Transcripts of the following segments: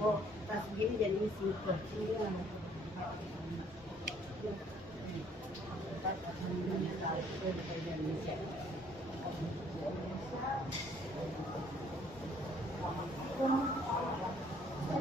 Oh, tak begini jadi simple. Iya.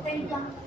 Thank you.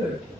Eh?